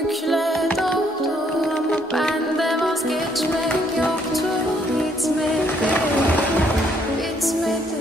yükle doldu ama bende vazgeçmek yoktu bitmedi bitmedi.